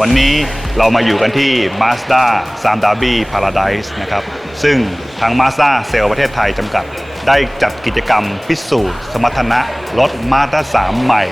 วันนี้เรามาอยู่กันที่ Mazda 3 Derby Paradise นะครับ ซึ่งทาง Mazda เซลล์ประเทศไทยจำกัด ได้จัดกิจกรรมพิสูจน์สมรรถนะรถ Mazda 3 ใหม่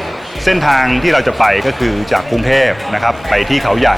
เส้นทางที่เราจะไปก็คือจากกรุงเทพนะครับไปที่เขาใหญ่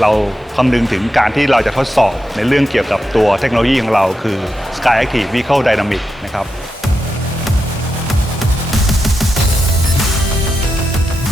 เราคำนึงถึงการที่เราจะทดสอบในเรื่องเกี่ยวกับตัวเทคโนโลยีของเราคือ Sky Active Vehicle Dynamic นะครับ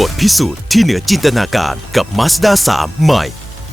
ทพิสูจน์ที่เหนือจินตนาการกับ Mazda 3 ใหม่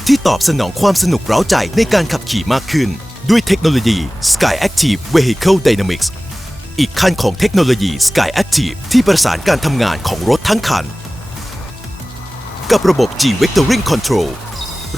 ที่ตอบสนองความสนุกเร้าใจในการขับขี่มากขึ้น ด้วยเทคโนโลยี Sky Active Vehicle Dynamics อีกขั้นของเทคโนโลยี Sky Active ที่ประสานการทำงานของรถทั้งคัน กับระบบ G Vectoring Control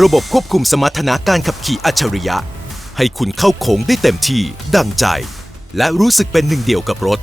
ระบบควบคุมสมรรถนะการขับขี่อัจฉริยะ ให้คุณเข้าโค้งได้เต็มที่ดังใจ และรู้สึกเป็นหนึ่งเดียวกับรถ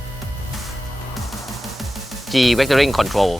G Vectoring Control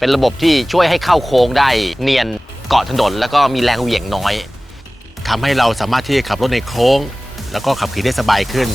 เป็นระบบที่ช่วยให้เข้าโค้งได้เนียนเกาะถนนแล้วก็มีแรงเหวี่ยงน้อย ทำให้เราสามารถที่จะขับรถในโค้ง แล้วก็ขับขี่ได้สบายขึ้น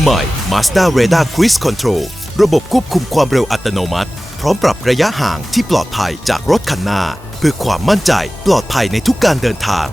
ใหม่ Mazda Radar Cruise Control ระบบควบคุมความเร็วอัตโนมัติ พร้อมปรับระยะห่างที่ปลอดภัยจากรถคันหน้า เพื่อความมั่นใจปลอดภัยในทุกการเดินทาง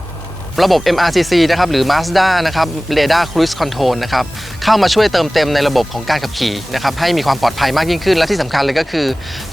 ระบบ MRCC นะครับหรือ Mazda นะครับ Radar Cruise Control นะครับเข้ามาช่วยเติมเต็มในระบบของการขับขี่นะครับให้มีความปลอดภัยมากยิ่งขึ้น และที่สำคัญเลยก็คือ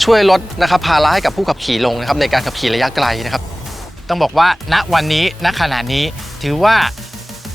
ช่วยลดนะครับภาระให้กับผู้ขับขี่ลงนะครับในการขับขี่ระยะไกลนะครับต้องบอกว่าณวันนี้ณขณะนี้ถือว่า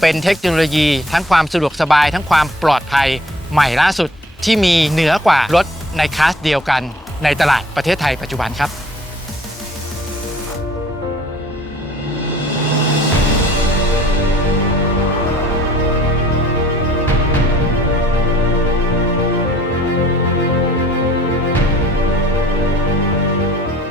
เป็นเทคโนโลยีทั้งความสะดวกสบาย ทั้งความปลอดภัยใหม่ล่าสุดที่มีเหนือกว่ารถในคลาสเดียวกันในตลาดประเทศไทยปัจจุบันครับ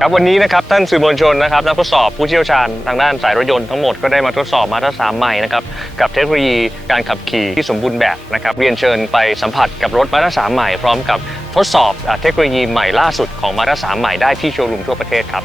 ครับวันนี้นะครับท่านสื่อมวลชนนะครับนักทดสอบผู้เชี่ยวชาญทางด้านสายรถยนต์ทั้งหมดก็ได้มาทดสอบมาตรฐานใหม่นะครับกับเทคโนโลยีการขับขี่ที่สมบูรณ์แบบนะครับเรียนเชิญไปสัมผัสกับรถมาตรฐานใหม่พร้อมกับทดสอบเทคโนโลยีใหม่ล่าสุดของมาตรฐานใหม่ได้ที่โชว์รูมทั่วประเทศครับ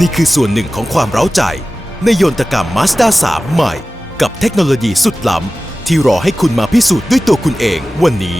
นี่คือส่วนหนึ่งของความเร้าใจ ในยนตกรรม Mazda 3 ใหม่ กับเทคโนโลยีสุดล้ำที่รอให้คุณมาพิสูจน์ด้วยตัวคุณเองวันนี้